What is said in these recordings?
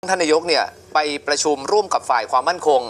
ท่านนายกเนี่ยไปประชุมร่วมกับฝ่ายความมั่นคง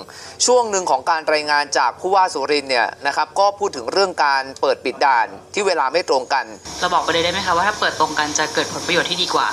ช่วงหนึ่งของการรายงานจากผู้ว่าสุรินทร์เนี่ยนะครับก็พูดถึงเรื่องการเปิดปิดด่านที่เวลาไม่ตรงกัน เราบอกไปเลยได้ไหมคะว่าถ้าเปิดตรงกันจะเกิดผลประโยชน์ที่ดีกว่า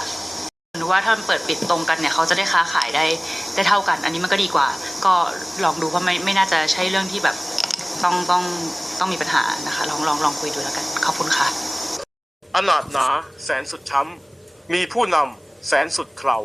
หรือว่าถ้ามันเปิดปิดตรงกันเนี่ยเขาจะได้ค้าขายได้ได้เท่ากัน อันนี้มันก็ดีกว่า ก็ลองดูเพราะไม่ไม่น่าจะใช่เรื่องที่แบบต้องต้องต้องมีปัญหานะคะลองลองลองคุยดูแล้วกันขอบคุณค่ะอนาถหนาแสนสุดช้ำมีผู้นำแสนสุดเขา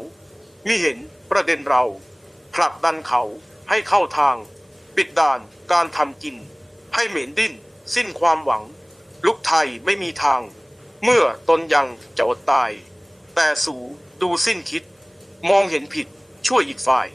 มิเห็นประเด็นเรา ผลักดันเขาให้เข้าทาง ปิดด่านการทำกิน ให้เหม็นดิ้น สิ้นความหวัง ลุกไทยไม่มีทาง เมื่อตนยังจะอดตาย แต่สูดูสิ้นคิด มองเห็นผิดช่วยอีกฝ่าย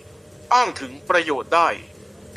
อ้างถึงประโยชน์ได้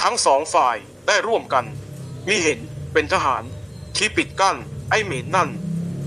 ทั้งสองฝ่ายได้ร่วมกันมิเห็นเป็นทหารที่ปิดกั้นไอ้เหม็นนั่น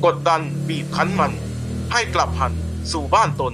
กดดันบีบคั้นมัน ให้กลับหันสู่บ้านตน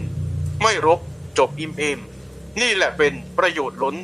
ไม่รบ จบอิ่มเอมนี่แหละเป็นประโยชน์ล้น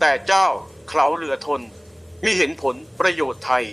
แต่เจ้าเขาเหลือทนมิเห็นผลประโยชน์ไทย